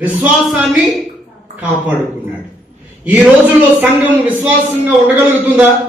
విశ్వాసాన్ని కాపాడుకున్నాడు. ఈ రోజుల్లో సంఘం విశ్వాసంగా ఉండగలుగుతుందా?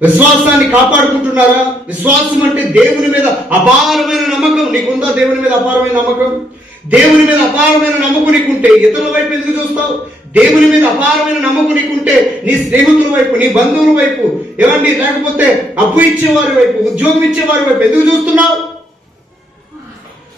విశ్వాసాన్ని కాపాడుకుంటున్నారా? విశ్వాసం అంటే దేవుని మీద అపారమైన నమ్మకం. నీకుందా దేవుని మీద అపారమైన నమ్మకం? దేవుని మీద అపారమైన నమ్మకం నీకుంటే ఇతరుల వైపు ఎందుకు చూస్తావు? దేవుని మీద అపారమైన నమ్మకం నీకుంటే నీ స్నేహితుల వైపు నీ బంధువుల వైపు ఏమండి? లేకపోతే అప్పు ఇచ్చేవారి వైపు ఉద్యోగం ఇచ్చేవారి వైపు ఎందుకు చూస్తున్నావు?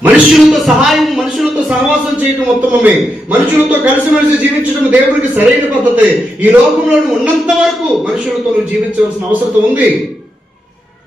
మనుషులతో సహాయం మనుషులతో సహవాసం చేయటం ఉత్తమమే. మనుషులతో కలిసిమెలిసి జీవించడం దేవుడికి సరైన పద్ధతి. ఈ లోకంలో ఉన్నంత వరకు మనుషులతో నువ్వు జీవించవలసిన అవసరం ఉంది.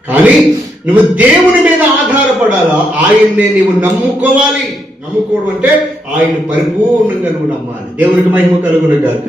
కానీ నువ్వు దేవుని మీద ఆధారపడాలా? ఆయన్నే నీవు నమ్ముకోవాలి. నమ్ముకోవడం అంటే ఆయన పరిపూర్ణంగా నువ్వు నమ్మాలి. దేవునికి మహిమ కలుగును గాక.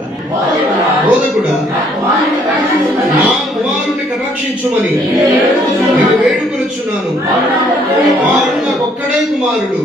బోధకుడా నా కుమారుని కటాక్షించుమని నేను వేడుకొనుచున్నాను. వారు నాకు ఒక్కడే కుమారుడు.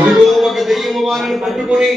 ఇదిగో ఒక దెయ్యము వారిని పట్టుకొని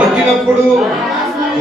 పట్టినప్పుడు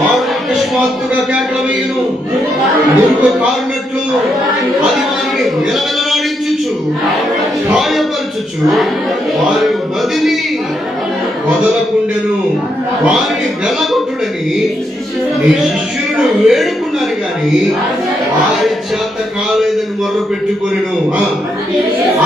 వారు అకస్మాత్తుగా కేకల వేయును ముందు కారునట్లు అది వారిని వెలవెలలాడించుచు గాయపరచుచు వారి వదలకుండెను. వారిని వెళ్ళగొట్టుడని నీ శిష్యులను వేడుకున్నారు కానీ వారి చేత కాలేదని మొర్ర పెట్టుకొనిను.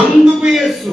అందుకు యేసు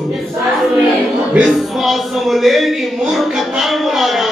విశ్వాసము లేని మూర్ఖ తరములారా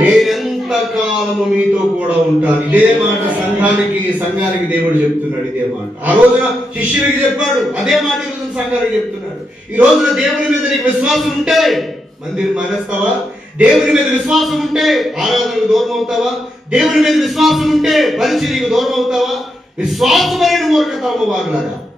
నేనెంత కాలము మీతో కూడా ఉంటాను. ఇదే మాట సంఘానికి సంఘానికి దేవుడు చెప్తున్నాడు ఇదే మాట. ఆ రోజున శిష్యుడికి చెప్పాడు అదే మాట ఈ చెప్తున్నాడు. ఈ రోజున దేవుని మీద నీకు విశ్వాసం ఉంటే మందిరం మానేస్తావా? దేవుని మీద విశ్వాసం ఉంటే ఆరాధనకు దూరం అవుతావా దేవుని మీద విశ్వాసం ఉంటే పరిచర్యకు దూరం అవుతావా విశ్వాసమైన మూర్ఖతరము వారులాగా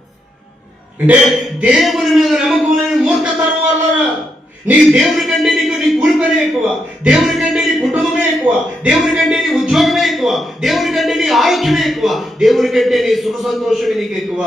అంటే దేవుని మీద నమ్మకం లేని మూర్ఖతరం వాళ్ళరా నీ దేవుని కంటే నీకు నీ కూలి ఎక్కువ. దేవుని కంటే నీ కుటుంబమే ఎక్కువ. దేవుని కంటే నీ ఉద్యోగమే ఎక్కువ. దేవుని కంటే నీ ఆరోగ్యమే ఎక్కువ. దేవుని కంటే నీ సుఖ సంతోషమే నీకు ఎక్కువ.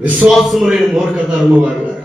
విశ్వాసం లేని మూర్ఖతరము వాళ్ళరా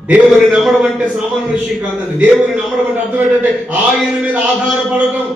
దేవుని నమ్మడం అంటే సామాన్య విషయం కాదండి. దేవుని నమ్మడం అంటే అర్థం ఏంటంటే ఆయన మీద ఆధారపడటం.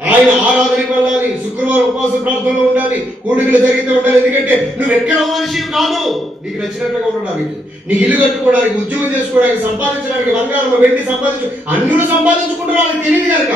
ఆయన ఆరాధనకి వెళ్ళాలి శుక్రవారం ఉపవాస ప్రార్థనలో ఉండాలి కూడికలు జరిగితే ఉండాలి. ఎందుకంటే నువ్వు ఎక్కడ మనిషి కాదు. నీకు నచ్చినట్టుగా ఉండడానికి నీ ఇల్లు కట్టుకోవడానికి ఉద్యోగం చేసుకోవడానికి సంపాదించడానికి బంగారం వెండి సంపాదించు అన్నులు సంపాదించుకుంటారు తెలియదు కనుక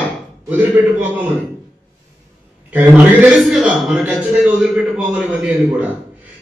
వదిలిపెట్టుకోకమని కానీ మనకి తెలుసు కదా మనం ఖచ్చితంగా వదిలిపెట్టుకోవాలి ఇవన్నీ అని కూడా.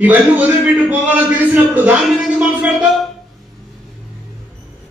ఇవన్నీ వదిలిపెట్టి పోవాలని తెలిసినప్పుడు దాని మీద ఎందుకు మనసు పెడతావు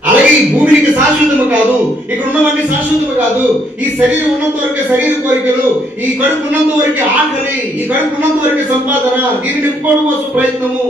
అలాగే ఈ భూమికి శాశ్వతము కాదు ఇక్కడ ఉన్నవన్నీ శాశ్వతము కాదు. ఈ శరీరం ఉన్నంత వరకే శరీర కోరికలు ఈ కడుపు ఉన్నంత వరకే ఆకలి ఈ కడుపు ఉన్నంత వరకే సంపాదన దీన్ని నింపుకోవడం కోసం ప్రయత్నము.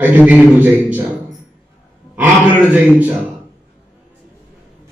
అయితే దీన్ని నువ్వు జయించాలి. ఆకలిని జయించాల.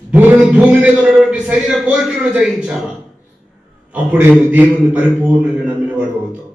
భూమి భూమి మీద ఉన్నటువంటి శరీర కోరికలను జయించాల. అప్పుడే దేవుని పరిపూర్ణంగా నమ్మిన వాడు అవుతావు.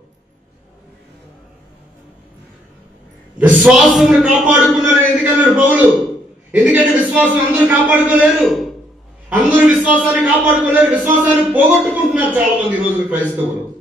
విశ్వాసం కాపాడుకున్నారు ఎందుకన్నారు పౌలు? ఎందుకంటే విశ్వాసం అందరూ కాపాడుకోలేరు. అందరూ విశ్వాసాన్ని కాపాడుకోలేరు. విశ్వాసాన్ని పోగొట్టుకుంటున్నారు చాలా మంది ఈ రోజున క్రైస్తవులు.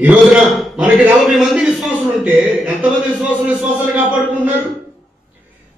ఈ రోజున మనకి నలభై మంది విశ్వాసులు ఉంటే ఎంతమంది విశ్వాసులు విశ్వాసాన్ని కాపాడుకుంటున్నారు?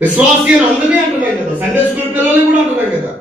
విశ్వాసి అని అందరినీ అంటున్నాం కదా. సండే స్కూల్ పిల్లల్ని కూడా అంటున్నాం కదా.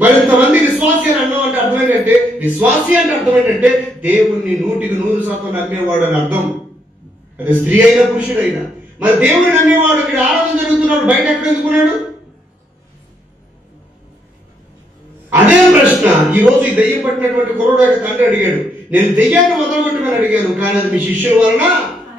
మరి ఇంతమంది విశ్వాసి అని అన్నం అంటే అర్థం ఏంటంటే విశ్వాసి అంటే అర్థం ఏంటంటే దేవుణ్ణి నూటికి నూరు శాతం నమ్మేవాడు అని అర్థం. స్త్రీ అయినా పురుషుడైనా. మరి దేవుడు నమ్మేవాడు ఇక్కడ ఆరాధన జరుగుతున్నాడు బయట ఎక్కడ ఎందుకున్నాడు? అదే ప్రశ్న. ఈ రోజు ఈ దెయ్యం పట్టినటువంటి కుర్రోడు యొక్క తండ్రి అడిగాడు నేను దెయ్యాన్ని వదలగొట్టమని అడిగాను. కానీ అది మీ శిష్యుల వలన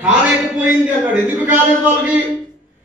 కాలేకపోయింది అన్నాడు. ఎందుకు కాలేదు వాళ్ళకి?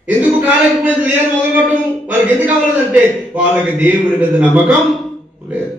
ఎందుకు కాలేకపోయింది దెయ్యాన్ని వదలగొట్టం వాళ్ళకి ఎందుకు అవ్వలేదంటే వాళ్ళకి దేవుని మీద నమ్మకం లేదు.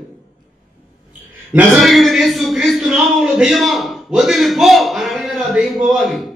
నజరయుడు యేసు క్రీస్తు నామంలో దెయ్యమా? వదిలిపో అని అడగారు ఆ దెయ్యం పోవాలి.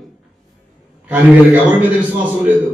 కానీ వీళ్ళకి ఎవరి మీద విశ్వాసం లేదు?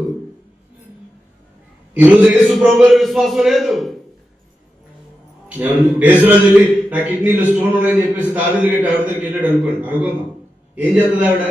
ఈరోజు యేసు ప్రభు విశ్వాసం లేదు. డేసురాజు వెళ్ళి నా కిడ్నీలో స్టోన్ ఉన్నాయని చెప్పేసి తాళిదులు గట్టి ఆవిడ దగ్గరికి వెళ్ళాడు అనుకోండి అనుకుందాం. ఏం చేస్తుంది ఆవిడ?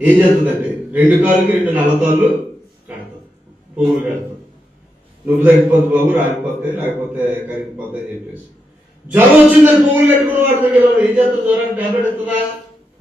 ఏం చేస్తుందంటే రెండు కాళ్ళకి రెండు నల్లతాళ్ళు కడతాం. పువ్వులు కడతాం. నువ్వు తగ్గిపోతే బాబు రాకపోతే లేకపోతే కరిగిపోతే అని చెప్పేసి. జ్వరం వచ్చిందని పువ్వులు కట్టుకున్న వాడి దగ్గర ఏం చేస్తుంది? జ్వరం టాబ్లెట్ ఇస్తుందా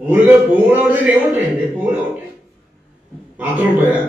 పువ్వులుగా పువ్వులు వాడి ఏముంటాయండి పువ్వులు ఉంటాయి మాత్రం ఉంటాయా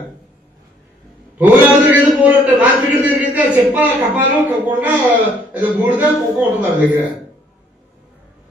పువ్వులు అందరికి ఏదో పువ్వులు ఉంటాయి మార్కెట్ దగ్గర వెళ్తే చెప్ప కపాలం కప్పకుండా ఏదో బూడిద కుక్క ఉంటుంది ఆ దగ్గర.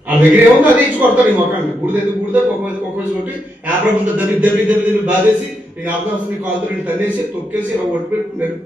ఆ దగ్గర ఏముంది అది ఇచ్చి కొడతారు ఈ మొక్కని బూడిద ఎదుగు బూడిద కుక్క కుక్క కొట్టి యాభై ముందు దగ్గర దగ్గర దగ్గర దగ్గర బాధేసి నీకు అవకాశం నీ కాలుతో రెండు తన్నేసి తొక్కేసి ఇలా ఒట్టు పెట్టుకున్నాడు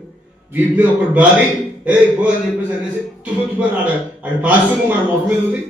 వీటి మీద ఒకటి బాధి ఏ పో అని చెప్పేసి అనేసి తుప్పు తుప్పు అని ఆడ ఆడ పాశ్రము మన మొక్క మీద ఉంది.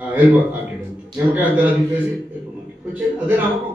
వెళ్ళిపో అంటాడు నిమ్మకాయ అంతా తిప్పేసి? వచ్చాడు అదే నమ్మకం.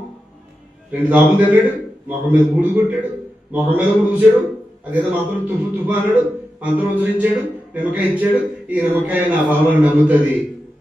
రెండు దాపులు తిన్నాడు మొఖం మీద బూడిద కొట్టాడు మొఖం మీద కూడా చూశాడు అదేదో మంత్రం తుఫు తుఫు అన్నాడు మంత్రం ఉచ్చరించాడు నిమ్మకాయ ఇచ్చాడు ఈ నిమ్మకాయ నా బలం నమ్ముతుంది.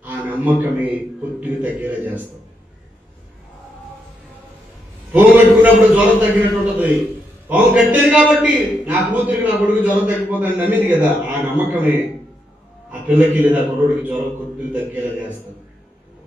ఆ నమ్మకమే కొద్దిగా తగ్గేలా చేస్తాం. పువ్వు పెట్టుకున్నప్పుడు జ్వరం తగ్గినట్టు ఉంటుంది. పాము కట్టింది కాబట్టి నా కూతురికి నా కొడుకు జ్వరం తగ్గిపోతుందని నమ్మింది కదా. ఆ నమ్మకమే. ఆ పిల్లకి లేదా కుర్రోడికి జ్వరం కొద్దిగా తగ్గేలా చేస్తాం.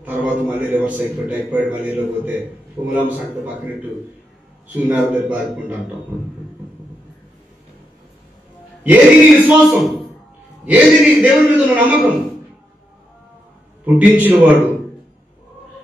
తర్వాత మళ్ళీ రివర్స్ అయిపోయి టైఫాయిడ్ మలేరియా పోతే పువ్వులామ సంగతి పక్కనట్టు సూర్యనారాయణ దగ్గర అంటాం ఏది నీ విశ్వాసం? ఏది నీ దేవుని మీద ఉన్న నమ్మకం? పుట్టించిన వాడు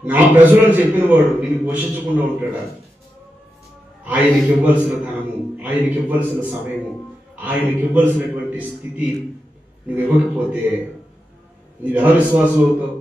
నా ప్రజలను చెప్పిన వాడు నిన్ను పోషించకుండా ఉంటాడా? ఆయనకి ఇవ్వాల్సిన ధనము ఆయనకి ఇవ్వాల్సిన సమయము ఆయనకి ఇవ్వాల్సినటువంటి స్థితి నువ్వు ఇవ్వకపోతే నువ్వెలా విశ్వాసం అవుతావు?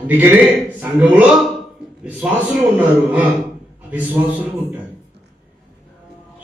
అందుకనే సంఘంలో విశ్వాసులు ఉన్నారు. అవిశ్వాసులు ఉంటారు.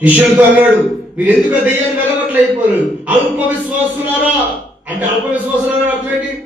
శిష్యులతో అన్నాడు మీరు ఎందుకు దయ్యాన్ని దెయ్యాన్ని అల్ప విశ్వాసులారా. అంటే అల్ప విశ్వాసులారా అర్థం ఏంటి?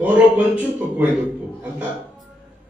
పూర్వం కొంచెం తక్కువైంది ఉప్పు అంత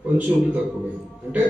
కొంచెం ఉప్పు తక్కువైంది అంటే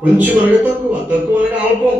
కొంచెం అనగా తక్కువ తక్కువ అనగా అల్పం.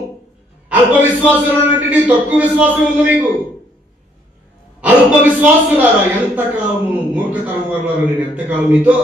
అల్ప విశ్వాసం అంటే నీకు తక్కువ విశ్వాసం ఉంది నీకు? అల్ప విశ్వాసులారా ఎంతకాలము మూర్ఖతరం వల్ల నేను ఎంతకాలం మీతో?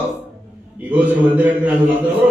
ఈ రోజున మందిరానికి రాని వాళ్ళందరూ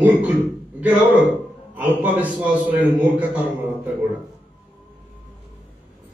మూర్ఖులు. ఇంకెవరు అల్ప విశ్వాసులైన మూర్ఖతరం వాళ్ళంతా కూడా.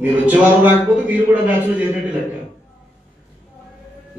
మీరు వచ్చేవారు రాకపోతే మీరు కూడా బ్యాచ్లో చేరినట్టు లెక్క.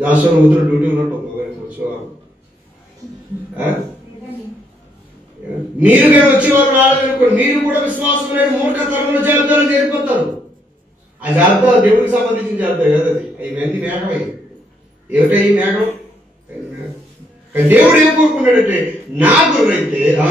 జాషువా ముద్ర డ్యూటీ ఉన్నట్టు ఉంది వచ్చేవారు. మీరు కానీ వచ్చేవారు రాలేదనుకోండి మీరు కూడా విశ్వాసులైన మూర్ఖతరంలో జాబితాలో చేరిపోతారు. ఆ జాబితా దేవుడికి సంబంధించిన జాబితా కదా అది. ఇవన్నీ మేఘమై ఏమిటో ఈ మేఘం? దేవుడు ఏం కోరుకున్నాడంటే నా గుర్రైతే ఆ,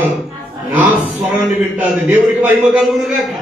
నా స్వరాన్ని వింటాది. దేవుడికి మహిమ కలుగును గాక.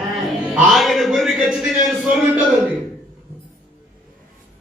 ఆయన గొర్రె ఖచ్చితంగా ఆయన స్వరం వింటాదండి.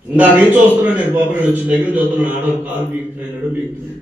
ఇందాక ఏం చూస్తున్నాను నేను పాపం వచ్చిన దగ్గర చూస్తున్నాను ఆడ కారు బీగుతున్నాడు బీగుతుంది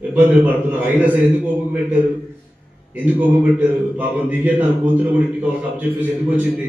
ఇబ్బందులు పడుతున్నారు. అయినా సరే ఎందుకు ఓపిక పెట్టారు? ఎందుకు ఓపిక పెట్టారు? పాపం దిగే నా కూతురు కూడా ఇంటికి ఒక కప్ చెప్పేసి ఎందుకు వచ్చింది?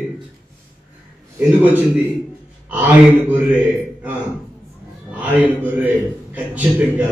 ఎందుకు వచ్చింది ఆయన గొర్రె ఆ, ఆయన గొర్రె ఖచ్చితంగా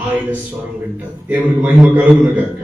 ఆయన స్వరం వింటారు. దేవునికి మహిమ కలుగును గాక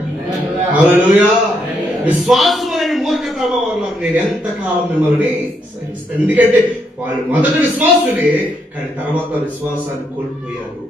విశ్వాసం అనే మూర్ఖతమ వల్ల నేను ఎంత కాలం మిమ్మల్ని సహిస్తాను. ఎందుకంటే వాళ్ళు మొదట విశ్వాసులే కానీ తర్వాత విశ్వాసాన్ని కోల్పోయారు.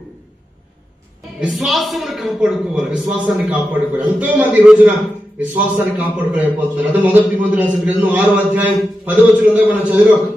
విశ్వాసమును కాపాడుకోవాలి విశ్వాసాన్ని కాపాడుకోవాలి. ఎంతో మంది ఈ రోజున విశ్వాసాన్ని కాపాడుకోలేకపోతున్నారు. అదే మొదటి తిమోతి రాసిన గ్రంథం ఆరో అధ్యాయం పది వచ్చిన మనం చదివాం.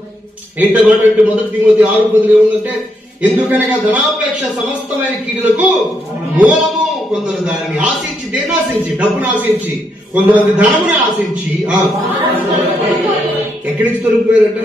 ఏంటన్నమాట అంటే మొదటి తిమోతి ఆరు పదులు ఏముందంటే ఎందుకనగా ధనాపేక్ష సమస్తమైన కీడులకు మూలము కొందరు దానిని ఆశించి దేన్ని ఆశించి? డబ్బును ఆశించి కొంతమంది ధనమును ఆశించి. ఆ, ఎక్కడి నుంచి తొలగిపోయారట?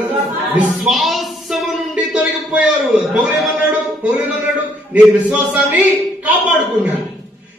విశ్వాసము నుండి తొలగిపోయారు. పౌరేమన్నాడు పౌరేమన్నాడు నేను విశ్వాసాన్ని కాపాడుకున్నాను.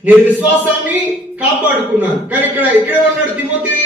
నేను విశ్వాసాన్ని కాపాడుకున్నాను. కానీ ఇక్కడ ఇక్కడే ఉన్నాడు తిమోతి.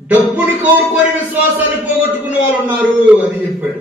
డబ్బుని కోరుకొని విశ్వాసాన్ని పోగొట్టుకున్న వాళ్ళు ఉన్నారు అని చెప్పాడు.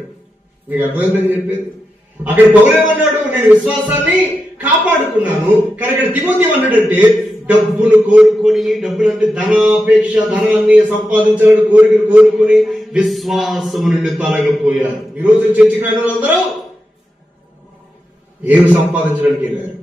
మీకు అర్థమైందని చెప్పేది? అక్కడ పౌరేమన్నాడు నేను విశ్వాసాన్ని కాపాడుకున్నాను. కానీ ఇక్కడ తిమోతి ఏమన్నాడంటే డబ్బును కోరుకొని డబ్బులు అంటే ధనాపేక్ష ధనాన్ని సంపాదించాలని కోరికలు కోరుకొని విశ్వాసము నుండి తొలగిపోయారు. ఈ రోజు చర్చికి రాని వాళ్ళందరూ ఏమి సంపాదించడానికి వెళ్ళారు?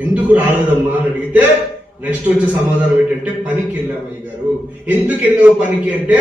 ఎందుకు రాలేదమ్మా? అని అడిగితే నెక్స్ట్ వచ్చే సమాధానం ఏంటంటే పనికి వెళ్ళామయ్య గారు ఎందుకు వెళ్ళావు పనికి అంటే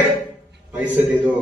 పైసలేదో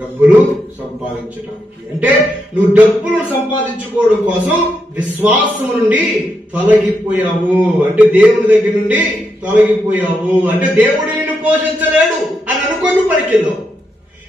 డబ్బులు సంపాదించడానికి అంటే నువ్వు డబ్బులు సంపాదించుకోవడం కోసం విశ్వాసం నుండి తొలగిపోయావు. అంటే దేవుని దగ్గర నుండి తొలగిపోయావు. అంటే దేవుడు నిన్ను పోషించలేడు అని అనుకొని నువ్వు పనికి వెళ్ళావు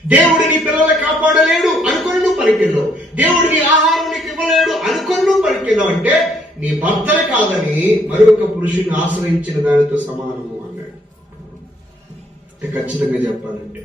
దేవుడు నీ పిల్లల్ని కాపాడలేడు అనుకొని నువ్వు పనికెళ్ళావు. దేవుడు నీ ఆహారం నీకు ఇవ్వలేడు అనుకొని నువ్వు పనికెళ్ళావు. అంటే నీ భర్తనే కాదని మరొక పురుషుని ఆశ్రయించిన దానితో సమానము అన్నాడు. అంటే ఖచ్చితంగా చెప్పాలంటే.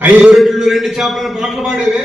ఐదు రెట్లు రెండు చేపలను పాటలు పాడేవే?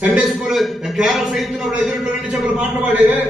సండే స్కూల్ కేరళ సైతున్నప్పుడు ఐదు రెట్లు రెండు చేపలు పాటలు పాడేవే?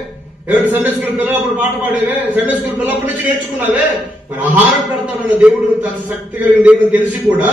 ఏమిటి సండే స్కూల్ పిల్లలప్పుడు పాట పాడేవే? సండే స్కూల్ పిల్లప్పటి నుంచి నేర్చుకున్నావే? మరి ఆహారం పెడతానన్న దేవుడు తన శక్తి కలిగిన దేవుడు తెలిసి కూడా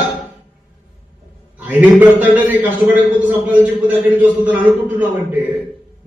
ఆయన ఏం పెడతాడని కష్టపడకపోతే సంపాదించకపోతే అక్కడి నుంచి వస్తుందని అనుకుంటున్నావంటే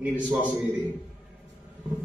నీ విశ్వాసం ఇది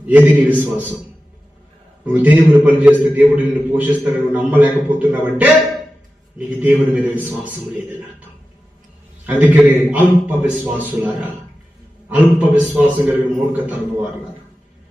ఏది నీ విశ్వాసం? నువ్వు దేవుని పని చేస్తే దేవుడు నిన్ను పోషిస్తాడని నువ్వు నమ్మలేకపోతున్నావంటే నీకు దేవుని మీద విశ్వాసం లేదని అర్థం. అందుకనే అల్ప విశ్వాసులారా అల్ప విశ్వాసం కలిగిన మూర్ఖతరం వారులారా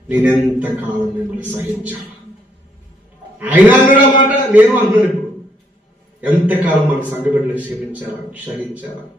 నేనెంత కాలం మిమ్మల్ని సహించాలా? ఆయన అన్నాడు మాట నేను అన్నాను ఇప్పుడు. ఎంతకాలం మన సంఘటనలు బిడ్డలు క్షమించాలా? క్షమించాలా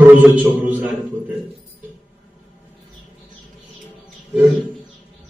రోజు వచ్చి ఒక రోజు రాకపోతే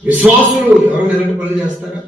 విశ్వాసులు ఎవరైనా ఎలాంటి పనులు చేస్తారా?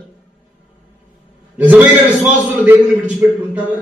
నిజమైన విశ్వాసులు దేవుని విడిచిపెట్టి ఉంటారా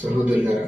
సహోదరులారా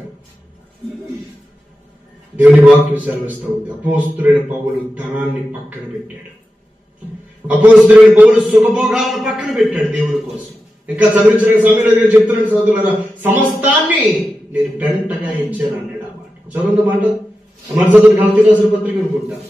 దేవుని వాక్యం సెలవిస్తూ ఉంది అపోస్తులైన పౌలు ధనాన్ని పక్కన పెట్టాడు. అపోస్తులైన పౌలు సుఖభోగాలను పక్కన పెట్టాడు దేవుని కోసం. ఇంకా చదివించిన సమయంలో నేను చెప్తున్నాను సోదరులారా సమస్తాన్ని నేను వెంటగా ఇచ్చాను అన్నాడు ఆ మాట. చదువుంది మాట. మన చదువు గలతీ రాసిన పత్రిక అనుకుంటాను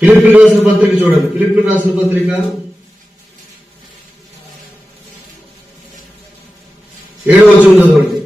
ఫిలిపిన్ రాసిన పత్రిక చూడండి. ఫిలిపిన్ రాసిన పత్రిక? ఏడవ వచనం చదవండి.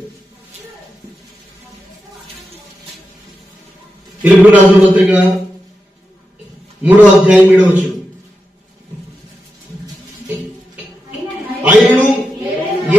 ఫిలిపిన్ రాసిన పత్రిక? మూడో అధ్యాయం ఏడో వచనం. ఆయనను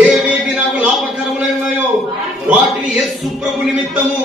ఏవేవి నాకు లాభకరములైనాయో వాటిని యేసు సుప్రభు నిమిత్తము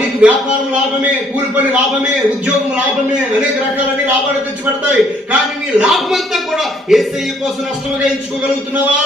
నీకు వ్యాపారం లాభమే కూలి పని లాభమే ఉద్యోగం లాభమే అనేక రకాలన్నీ లాభాలు తెచ్చి పెడతాయి కానీ నీ లాభం అంతా కూడా ఏసయ్య కోసం నష్టంగా ఎంచుకోగలుగుతున్నావా?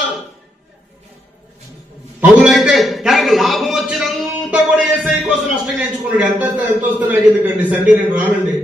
పౌలైతే తనకు లాభం వచ్చినంతా కూడా ఏసఐ కోసం నష్టంగా ఎంచుకున్నాడు. ఎంత ఎంత వస్తే నాకు ఎందుకండి? సండే నేను రానండి.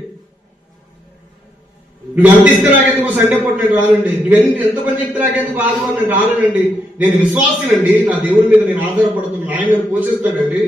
నువ్వు ఎంత ఇస్తే నాకెందుకు సండే పూట నేను రానండి. నువ్వెంత ఎంత పని చెప్తే నాకెందుకు ఆదివారం నేను రానండి నేను విశ్వాసనండి. నా దేవుని మీద నేను ఆధారపడుతున్నాను ఆయన పోషిస్తానండి పోషిస్తాడండి.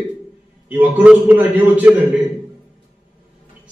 ఈ ఒక్కరోజు కూడా నాకేం వచ్చేదండి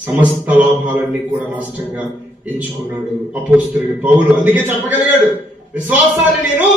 సమస్త లాభాలన్నీ కూడా నష్టంగా ఎంచుకున్నాడు అపోస్తుడికి పౌలు. అందుకే చెప్పగలిగాడు విశ్వాసాన్ని నేను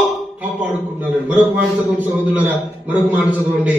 కాపాడుకున్నాను మరొక మాట చదవండి సహోదరులారా మరొక మాట చదవండి.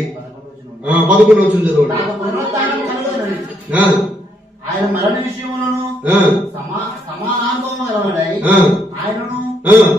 పదకొండు వచ్చిన చదవండి. ఆయన మరణ ఆ, ఆయనను.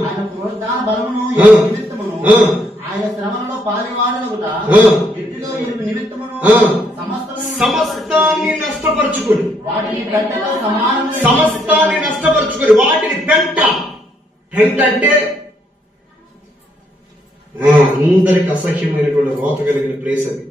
ఆయన పునరుద్ధాన బలమును. ఆయన శ్రమలలో పాలివాడనుగుట ఆ. సమస్తాన్ని నష్టపరుచుకుని. వాటిని సమస్తాన్ని నష్టపరుచుకుని. వాటిని పెంట. పెంట అంటే అందరికి అసహ్యమైనటువంటి రోత కలిగిన ప్లేస్ అది.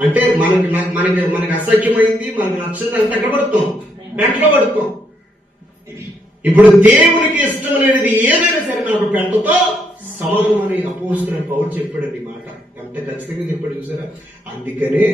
అంటే మనకి మనకి మనకి అసహ్యమైంది మనకి నచ్చింది అంటే ఎక్కడ పడుతాం. పెంటలో పడుతాం. ఇప్పుడు దేవునికి ఇష్టం అనేది ఏదైనా సరే నాకు పెంటతో సమానమని అపోస్తున్న పౌరు చెప్పాడండి అంటే ఖచ్చితంగా చెప్పాడు చూసారా? అందుకనే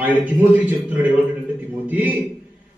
ఆయన తిమోతికి చెప్తున్నాడు ఏమంటాడంటే తిమోతి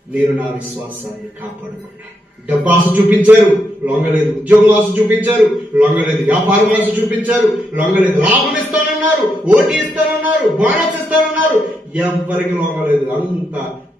నేను నా విశ్వాసాన్ని కాపాడుకున్నాను. డబ్బు ఆశ చూపించారు లొంగలేదు ఉద్యోగం ఆశ చూపించారు లొంగలేదు వ్యాపారం ఆశ చూపించారు లొంగలేదు లాభం ఇస్తానన్నారు ఓటీ ఇస్తానన్నారు బోనస్ ఇస్తానన్నారు. ఎవరికి లొంగలేదు అంత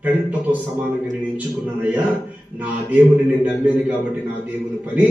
పెంటతో సమానంగా నేను ఎంచుకున్నానయ్యా. నా దేవుని నేను నమ్మాను కాబట్టి నా దేవుని పని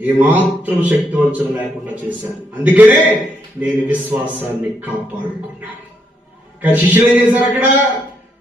ఏమాత్రం శక్తివంచన లేకుండా చేశాను. అందుకనే నేను విశ్వాసాన్ని కాపాడుకున్నాను. కానీ శిష్యులు ఏం చేశారు అక్కడ?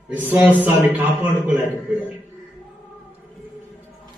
విశ్వాసాన్ని కాపాడుకోలేకపోయారు.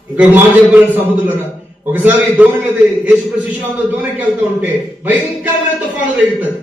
ఇంకొక మాట చెప్పాలని సముద్రులరా ఒకసారి ఈ దోణి మీద యేసుప్రభు శిష్యులందరూ దోణికి వెళ్తూ ఉంటే భయంకరమైన తుఫాను రేగుతుంది.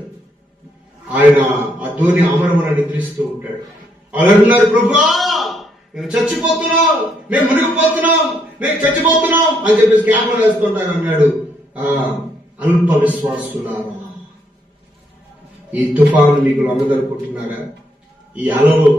ఆయన ఆ ధోని అమరమన నిద్రిస్తూ ఉంటాడు. వాళ్ళు అంటున్నారు ప్రభా మేము చచ్చిపోతున్నాం మేము మునిగిపోతున్నాం మేము చచ్చిపోతున్నాం అని చెప్పేసి క్యామెరా వేసుకుంటాను అన్నాడు. అల్ప విశ్వాసులారా ఈ తుఫాను మీకు లొంగదనుకుంటున్నారా ఈ అలలు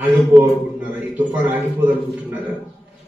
ఆగిపోవాలనుకుంటున్నారా? ఈ తుఫాను ఆగిపోదనుకుంటున్నారా?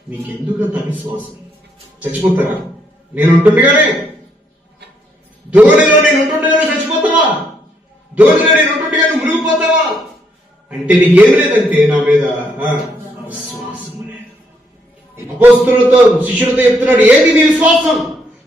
మీకు ఎందుకు అంత అవిశ్వాసం చచ్చిపోతారా? నేను ఉంటుండగానే ధోనిలో నేను ఉంటుండగానే చచ్చిపోతావా? ధోనిలో నేను ఉంటుండగానే మునిగిపోతావా? అంటే నీకేం లేదంటే నా మీద అపోస్తులతో శిష్యులతో చెప్తున్నాడు ఏది నీ విశ్వాసం?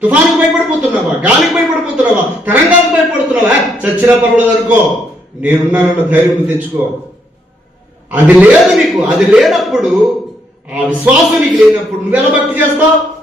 తుఫానుకు భయపడిపోతున్నావా? గాలికి భయపడిపోతున్నావా? తరంగానికి భయపడుతున్నావా? చచ్చినా పర్వాలేదు అనుకో. నేనున్నానన్న ధైర్యం తెచ్చుకో. అది లేదు నీకు అది లేనప్పుడు ఆ విశ్వాసం నీకు లేనప్పుడు నువ్వెలా భక్తి చేస్తావు?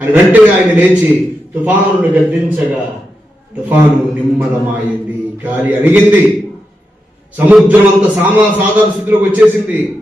అని వెంటనే ఆయన లేచి తుఫానును గద్దించగా తుఫాను నిమ్మలమాయింది గాలి అడిగింది సముద్రం అంత సామా సాధారణ స్థితిలోకి వచ్చేసింది.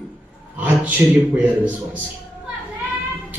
ఆశ్చర్యపోయారు విశ్వాసం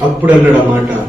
అప్పుడు అన్నాడు ఆ మాట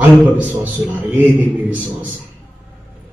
అల్ప విశ్వాసులారా ఏది మీ విశ్వాసం?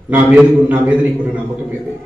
నా మీద నా మీద నీకున్న నమ్మకం ఏది?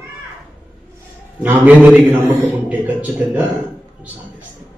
నా మీద నీకు నమ్మకం ఉంటే ఖచ్చితంగా సాధిస్తాను సాధిస్తావు.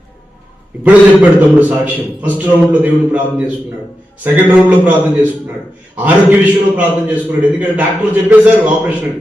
ఇప్పుడే చెప్పాడు తమ్ముడు సాక్ష్యం. ఫస్ట్ రౌండ్లో దేవుడు ప్రార్థన చేసుకున్నాడు. సెకండ్ రౌండ్లో ప్రార్థన చేసుకున్నాడు. ఆరోగ్య విషయంలో ప్రార్థన చేసుకున్నాడు. ఎందుకంటే డాక్టర్లు చెప్పేశారు ఆపరేషన్ అని.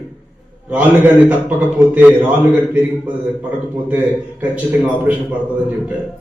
రాళ్ళు కానీ తప్పకపోతే రాళ్ళు కానీ పెరిగిపోతే పడకపోతే ఖచ్చితంగా ఆపరేషన్ పడుతుందని చెప్పారు.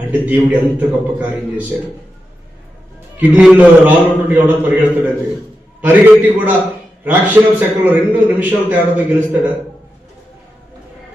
అంటే దేవుడు ఎంత గొప్ప కార్యం చేశాడు. కిడ్నీలో రాళ్ళు కూడా ఎవడో పరిగెడతాడండి పరిగెట్టి కూడా రాక్షణ సెకండ్లో రెండు నిమిషాలు తేడాతో గెలుస్తాడా?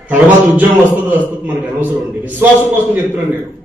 తర్వాత ఉద్యోగం వస్తుంది వస్తుంది మనకి అనవసరం అండి. విశ్వాసం కోసం చెప్తున్నాను నేను.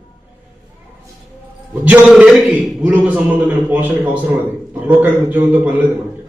ఉద్యోగం దేనికి? భూలోక సంబంధమైన పోషణకి అవసరం అది. పరలోకానికి ఉద్యోగంతో పని లేదు మనకి.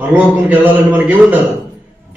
పరలోకానికి వెళ్ళాలంటే మనకి ఏముండాలి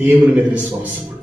దేవుని మీద విశ్వాసం.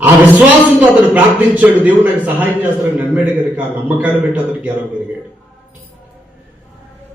ఆ విశ్వాసంతో అతను ప్రార్థించాడు దేవుడు నాకు సహాయం చేస్తాడని నమ్మాడు కనుక ఆ నమ్మకాన్ని పెట్టి అతనికి పెరిగాడు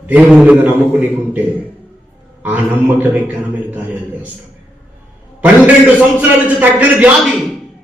దేవుని మీద నమ్మకం నీకుంటే ఆ నమ్మకమే ఘనమైన కార్యాలు చేస్తుంది పన్నెండు సంవత్సరాల నుంచి తగ్గని వ్యాధి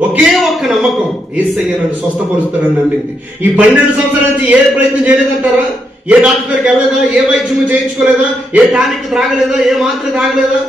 ఒకే ఒక్క నమ్మకం ఏసయ్య నన్ను స్వస్థపరుస్తాడని నమ్మింది. ఈ పన్నెండు సంవత్సరాల నుంచి ఏ ప్రయత్నం చేయలేదంటారా? ఏ డాక్టర్ దగ్గరికి వెళ్ళలేదా? ఏ వైద్యం చేయించుకోలేదా? ఏ టానిక్ త్రాగలేదా? ఏ మాత్ర తాగలేదా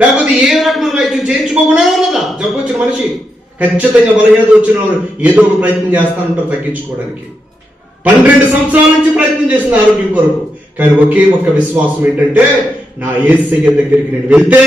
లేకపోతే ఏ రకమైన వైద్యం చేయించుకోకుండా ఉన్నదా? జబ్బు వచ్చిన మనిషి. ఖచ్చితంగా బలహీనత వచ్చిన వారు ఏదో ఒక ప్రయత్నం చేస్తానంటారు తగ్గించుకోవడానికి. పన్నెండు సంవత్సరాల నుంచి ప్రయత్నం చేసింది ఆరోగ్యం కొరకు. కానీ ఒకే ఒక్క విశ్వాసం ఏంటంటే నా ఏసయ్య దగ్గరికి నేను వెళ్తే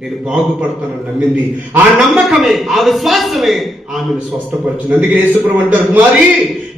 నేను బాగుపడతానని నమ్మింది. ఆ నమ్మకమే ఆ విశ్వాసమే ఆమెను స్వస్థపరిచింది. అందుకే యేసుప్రభు అంటారు కుమారి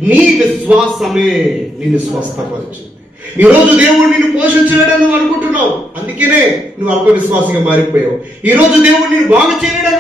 నీ విశ్వాసమే నిన్ను స్వస్థపరిచింది. ఈ రోజు దేవుడు నిన్ను పోషించలేడని నువ్వు అనుకుంటున్నావు. అందుకనే నువ్వు అల్ప విశ్వాసంగా మారిపోయావు. ఈ రోజు దేవుడు నిన్ను బాగు చేయలేడని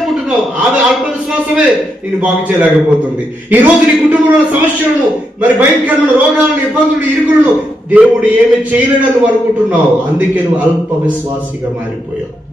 అనుకుంటున్నావు అది అల్ప విశ్వాసమే నేను బాగు చేయలేకపోతుంది ఈ రోజు నీ కుటుంబంలో సమస్యలను మరి భయంకరమైన రోగాలను ఇబ్బందులు ఇరుకులను దేవుడు ఏమి చేయలేడని అనుకుంటున్నావు. అందుకే నువ్వు అల్ప విశ్వాసిగా మారిపోయావు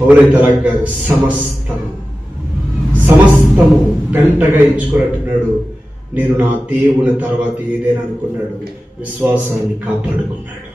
పౌరైతే సమస్తము సమస్తము పెంటగా ఎంచుకున్నట్టున్నాడు నేను నా దేవుని తర్వాత ఏదైనా అనుకున్నాడు విశ్వాసాన్ని కాపాడుకున్నాడు.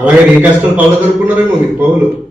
అలాగే నీ కష్టాలు పళ్ళ దొరుకున్నారేమో మీకు పౌలు.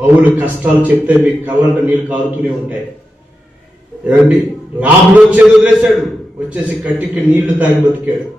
పౌలు కష్టాలు చెప్తే మీ కళ్ళంట నీళ్ళు కారుతూనే ఉంటాయి. ఏమండి? లాభం వచ్చేది వదిలేశాడు. వచ్చేసి కట్టికి నీళ్ళు తాగి బతికాడు.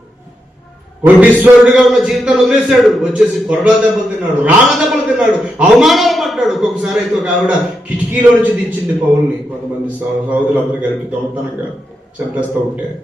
కోటీశ్వరుడిగా ఉన్న జీవితాన్ని వదిలేశాడు. వచ్చేసి కొరడా దెబ్బలు తిన్నాడు రాళ్ళ దెబ్బలు తిన్నాడు అవమానాలు పడ్డాడు. ఒక్కొక్కసారి అయితే ఒక ఆవిడ కిటికీలో నుంచి దించింది పౌల్ని. కొంతమంది సహో- సహోదరులందరూ కలిపి దొంగతనంగా చంపేస్తూ ఉంటే.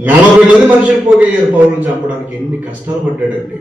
నలభై మంది మనుషులు పోగయ్యారు పౌరులను చంపడానికి. ఎన్ని కష్టాలు పడ్డాడండి.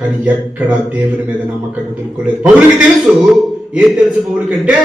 కానీ ఎక్కడ దేవుని మీద నమ్మకం వదులుకోలేదు పౌరుడికి తెలుసు. ఏం తెలుసు పౌరుడికి అంటే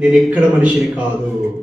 నేను ఇక్కడ మనిషిని కాదు.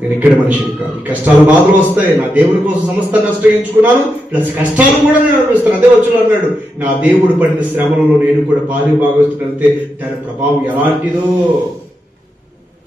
నేను ఇక్కడ మనిషిని కాదు. కష్టాలు బాధలు వస్తాయి. నా దేవుడి కోసం సమస్త నష్టగించుకున్నాను ప్లస్ కష్టాలు కూడా నేను అనిపిస్తాను అదే వచ్చులు అన్నాడు. నా దేవుడు పడిన శ్రమలలో నేను కూడా పాలి భాగవస్తుంటే దాని ప్రభావం ఎలాంటిదో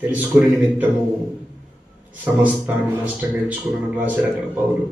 తెలుసుకుని నిమిత్తము సమస్తాన్ని నష్టంగా ఎంచుకున్నాను రాశాడు అక్కడ పౌలు.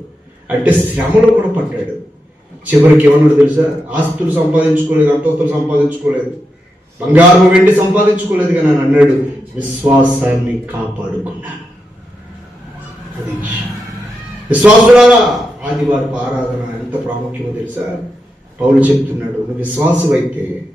అంటే శ్రమలో కూడా పడ్డాడు చివరికి ఏమన్నాడు తెలుసా? ఆస్తులు సంపాదించుకోలేదు అంతస్తులు సంపాదించుకోలేదు. బంగారం వెండి సంపాదించుకోలేదు కానీ అని అన్నాడు. విశ్వాసాన్ని కాపాడుకున్నాను అది విశ్వాసులారా ఆదివారపు ఆరాధన ఎంత ప్రాముఖ్యమో తెలుసా? పౌలు చెప్తున్నాడు నువ్వు విశ్వాసమైతే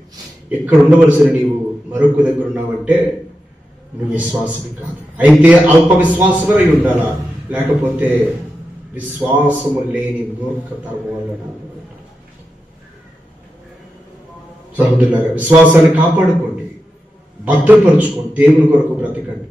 ఎక్కడ ఉండవలసిన నీవు మరొక దగ్గర ఉన్నావంటే నువ్వు విశ్వాసమే కాదు. అయితే అల్ప విశ్వాసమై ఉండాలా? లేకపోతే విశ్వాసము లేని మూర్ఖతరం వలన సహోదరులారా విశ్వాసాన్ని కాపాడుకోండి. భద్రపరుచుకోండి. దేవుని కొరకు బ్రతకండి.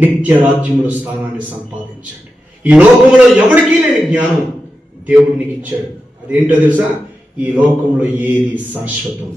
నిత్య రాజ్యముల స్థానాన్ని సంపాదించండి. ఈ లోకంలో ఎవరికీ లేని జ్ఞానం దేవుడు నీకు ఇచ్చాడు. అదేంటో తెలుసా? ఈ లోకంలో ఏది శాశ్వతం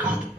కాదు.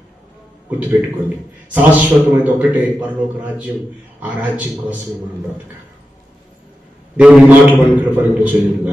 గుర్తుపెట్టుకోండి. శాశ్వతమైనది ఒకటే పరలోక రాజ్యం ఆ రాజ్యం కోసమే మనం బ్రతకాలి. దేవుని మాటలు మనకి ఫలింప చేయండి